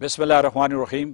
بسم اللہ الرحمن الرحیم۔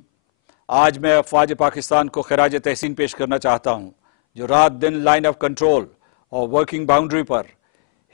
آج میں افواج پاکستان کو خراج تحسین پیش کرنا چاہتا ہوں، جو رات دن لائن آف کنٹرول اور ورکنگ باؤنڈری پر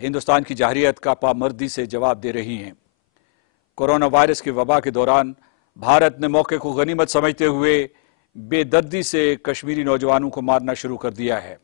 ہندوستان کی جہریت کا پامردی سے جواب دے رہی ہیں۔ کورونا وائرس کی وبا کے دوران بھارت نے موقع کو غنیمت سمجھتے ہوئے بے دردی سے کشمیری نوجوانوں کو مارنا شروع کر دیا ہے۔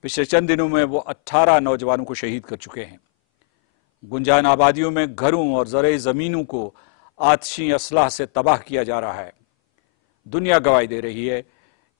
پچھلے چند دنوں میں وہ اٹھارہ نوجوانوں کو شہید کر چکے ہیں۔ گنجان آبادیوں میں گھروں اور زرعی زمینوں کو آتشی اسلحہ سے تباہ کیا جا رہا ہے۔ دنیا گواہی دے رہی ہے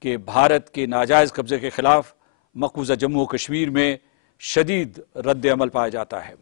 کہ بھارت کے ناجائز قبضے کے خلاف مقبوضہ جموں و کشمیر میں شدید رد عمل پایا جاتا ہے۔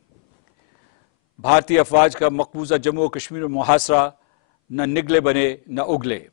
بھارتی افواج کا مقبوضہ جموں و کشمیر میں محاصرہ نہ نگلے بنے نہ اگلے۔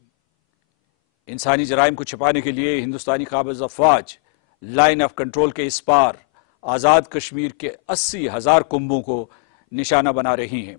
انسانی جرائم کو چھپانے کے لیے ہندوستانی قابض افواج لائن آف کنٹرول کے اس پار آزاد کشمیر کے اسی ہزار کنبوں کو نشانہ بنا رہی ہیں۔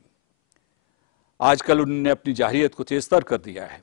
آج کل انہوں نے اپنی جاہریت کو تیز تر کر دیا ہے۔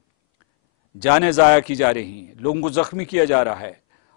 جانیں ضائع کی جا رہی ہیں، لوگوں کو زخمی کیا جا رہا ہے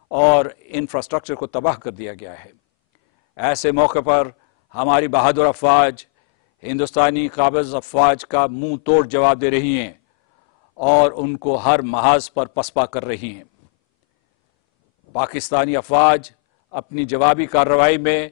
اور انفراسٹرکچر کو تباہ کر دیا گیا ہے۔ ایسے موقع پر ہماری بہادر افواج، ہندوستانی قابض افواج کا منہ توڑ جواب دے رہی ہیں اور ان کو ہر محاذ پر پسپا کر رہی ہیں۔ پاکستانی افواج اپنی جوابی کارروائی میں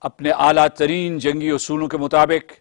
اپنے اعلیٰ ترین جنگی اصولوں کے مطابق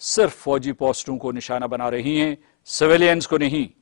صرف فوجی پوسٹوں کو نشانہ بنا رہی ہیں سویلینز کو نہیں،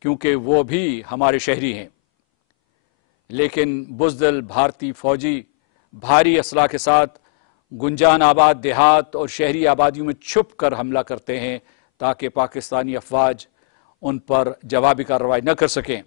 کیونکہ وہ بھی ہمارے شہری ہیں۔ لیکن بزدل، بھارتی فوجی، بھاری اسلحہ کے ساتھ گنجان آباد دیہات اور شہری آبادیوں میں چھپ کر حملہ کرتے ہیں تاکہ پاکستانی افواج ان پر جوابی کارروائی نہ کر سکیں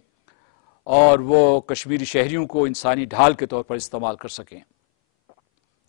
اور وہ کشمیری شہریوں کو انسانی ڈھال کے طور پر استعمال کر سکیں۔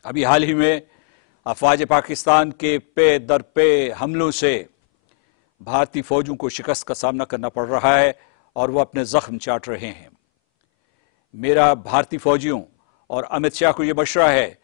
ابھی حال ہی میں افواج پاکستان کے پے در پے حملوں سے بھارتی فوجوں کو شکست کا سامنا کرنا پڑ رہا ہے اور وہ اپنے زخم چاٹ رہے ہیں۔ میرا بھارتی فوجیوں اور امت شاہ کو یہ مشورہ ہے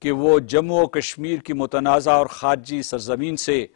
کہ وہ جموں و کشمیر کی متنازع اور خارجی سرزمین سے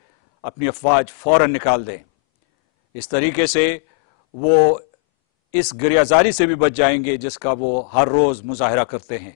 اپنی افواج فوراً نکال دیں۔ اس طریقے سے وہ اس گریازاری سے بھی بچ جائیں گے جس کا وہ ہر روز مظاہرہ کرتے ہیں۔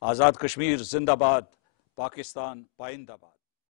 آزاد کشمیر زندہ باد۔ پاکستان پائندہ باد۔